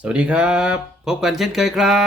สวัสดีครับ พบกันเช่นเคยครั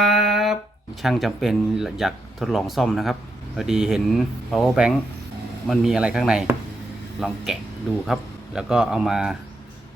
บ ช่างจำเป็นอยากทดลองซ่อมนะครับพอดีเห็น power bank มันมีอะไรข้างใน ลองแกะดูครับ แล้วก็เอามา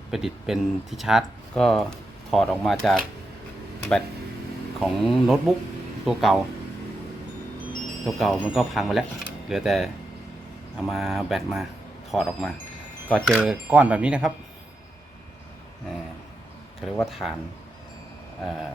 ประดิษฐ์เป็นที่ชาร์จ ก็ถอดออกมาจากแบตของโน้ตบุ๊กตัวเก่า ตัวเก่ามันก็พังไปแล้ว เหลือแต่เอามาแบตมาถอดออกมา ก็เจอก้อนแบบนี้นะครับอ่าเขาเรียกว่าฐาน เอ่อ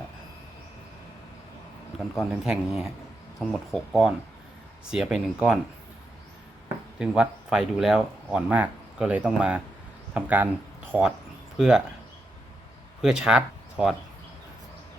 ก้อนๆแท่งๆนี้ฮะทั้งหมด6ก้อนเสียไปหนึ่งก้อน ซึ่งวัดไฟดูแล้วอ่อนมากก็เลยต้องมาทำการถอดเพื่อเพื่อชาร์จถอด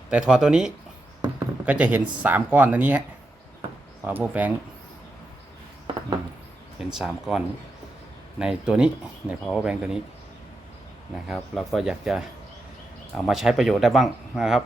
แต่ถอดตัวนี้ก็จะเห็น3ก้อนตัวนี้ฮะ power bank เห็น3ก้อนในตัวนี้ใน power bank ตัวนี้นะครับ เราก็อยากจะ เอามาใช้ประโยชน์ได้บ้างนะครับ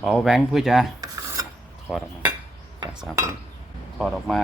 power bank เพื่อจะถอดออกมาจากสามตัวถอดออกมา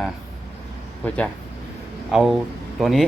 เพื่อจะเอาตัวนี้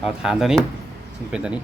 เอาฐานตัวนี้ ซึ่งเป็นตัวนี้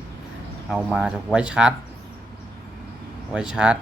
เอามาไว้ชาร์จ ไว้ชาร์จ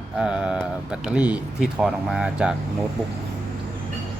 แบตเตอรี่ที่ถอดออกมาจากโน้ตบุ๊ก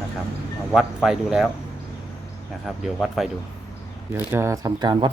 นะครับวัดไฟดูแล้วนะครับ เดี๋ยววัดไฟดู เดี๋ยวจะทำการวัด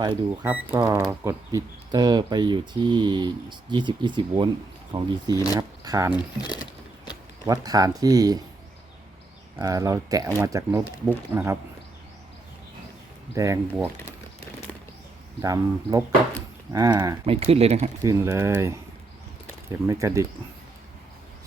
ไฟดูครับก็กดปิเตอร์ไปอยู่ที่ 20 20 โวลต์ของ DC นะครับฐาน วัดฐานที่เราแกะออกมาจากโน้ตบุ๊กนะครับ แดงบวกดำลบครับอ่าไม่ขึ้นเลยนะครับขึ้นเลยเข็มไม่กระดิก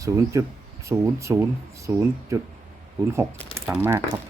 0.0000.06ต่ำมากครับ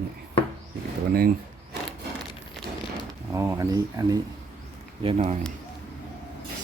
นี่อีกตัวหนึ่ง อ๋อ อันนี้ อันนี้ เยอะหน่อย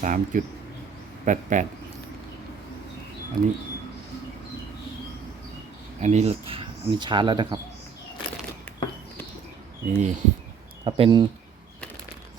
3.88อันนี้ อันนี้ อันนี้ชาร์จแล้วนะครับ นี่ ถ้าเป็น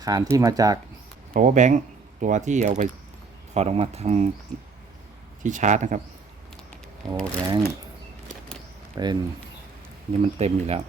ฐานที่มาจาก power bank ตัวที่เอาไปถอดออกมาทำที่ชาร์จนะครับ power bank เป็นนี่มันเต็มอยู่แล้ว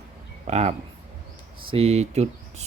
ป้าบ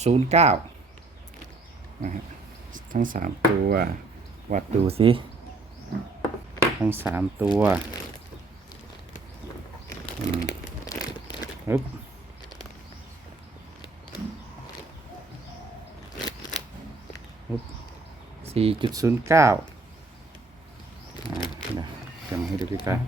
4.09นะฮะทั้ง3ตัววัดดูสิทั้ง3ตัวอืมปึ๊บปึ๊บ4.09อ่าเดี๋ยวจะมาให้ดูใกล้ๆ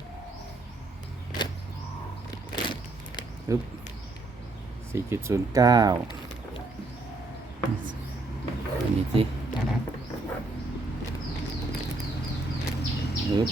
ปึ๊บสี่จุดศูนย์เก้า อันนี้สิฮึบ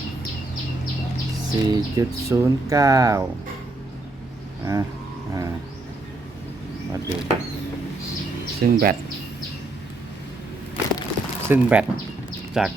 สี่จุดศูนย์เก้าอ่าอ่ามาดู ซึ่งแบต ซึ่งแบตจาก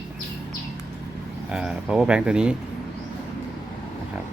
อ่า power bank ตัวนี้นะครับ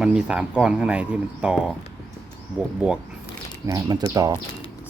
มันมีสามก้อนข้างในที่มันต่อบวกบวกนะฮะมันจะต่อ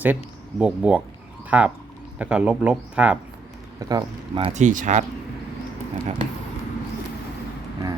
เซตบวกบวก ทาบ แล้วก็ลบลบทาบ แล้วก็มาที่ชาร์จนะครับอ่า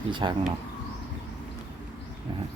ที่ชาร์จของเราะฮะ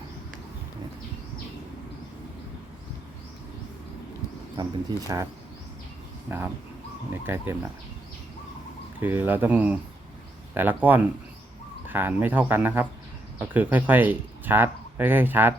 ทำเป็นที่ชาร์จนะครับในใกล้เต็มละคือเราต้องแต่ละก้อนฐานไม่เท่ากันนะครับ ก็คือค่อยๆชาร์จค่อยๆชาร์จ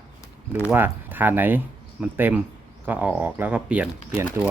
ดูว่าฐานไหนมันเต็ม ก็เอาออกแล้วก็เปลี่ยนเปลี่ยนตัว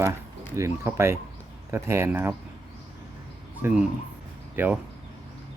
อื่นเข้าไปทดแทนนะครับ ซึ่งเดี๋ยว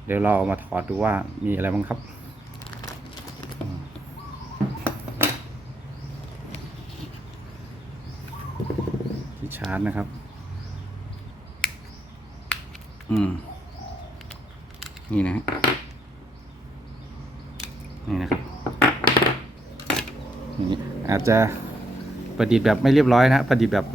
เดี๋ยวเราเอามาถอดดูว่ามีอะไรบ้างครับที่ชาร์จนะครับ อืม นี่นะฮะนี่นะครับนี่อาจจะ ประดิษฐ์แบบไม่เรียบร้อยนะประดิษฐ์แบบ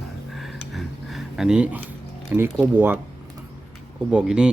อันนี้ อันนี้ขั้วบวกขั้วบวกอยู่นี่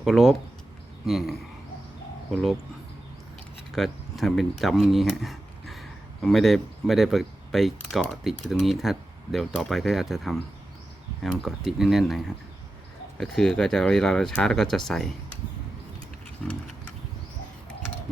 ขั้วลบนี่ขั้วลบ ก็ทำเป็นจำอย่างนี้ฮะไม่ได้ไม่ได้ไปไปเกาะติดตรงนี้ ถ้าเดี๋ยวต่อไปก็อาจจะทำให้มันเกาะติดแน่นๆหน่อยฮะก็คือก็จะเวลาเราชาร์จก็จะใส่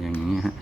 อย่างนี้ฮะ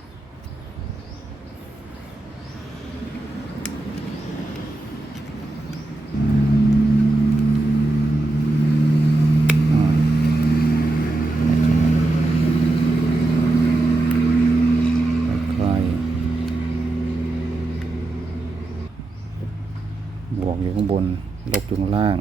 บวกอยู่ข้างบน ลบอยู่ข้างล่าง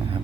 นะครับ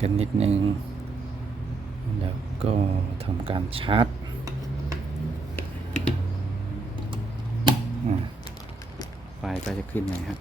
กันนิดนึง แล้วก็ทำการชาร์จไฟก็จะขึ้นนะครับ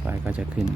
ไฟก็จะขึ้น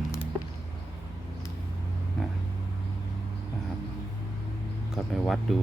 ก็ไปวัดดู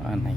ว่าไหน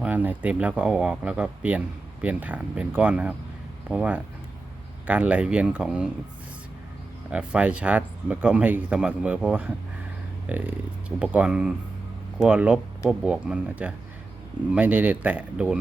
ว่าไหนเต็มแล้วก็เอาออกแล้วก็เปลี่ยนเปลี่ยนฐานเป็นก้อนนะครับ เพราะว่าการไหลเวียนของไฟชาร์จ มันก็ไม่สม่ำเสมอ เพราะว่าอุปกรณ์ขั้วลบขั้วบวกมันอาจจะไม่ได้แตะโดน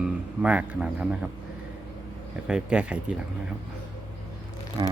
มากขนาดนั้นนะครับค่อยแก้ไขทีหลังนะครับ อ่า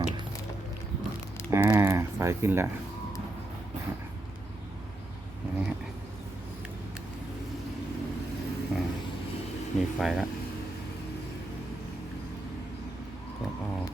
อ่า ไฟขึ้นแล้วนะฮะนะฮะอ่า มีไฟแล้วก็ออก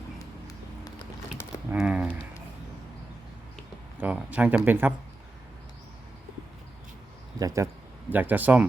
อ่าก็ช่างจำเป็นครับ อยากจะอยากจะซ่อม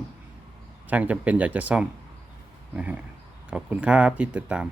ช่างจำเป็นอยากจะซ่อมนะฮะขอบคุณครับที่ติดตาม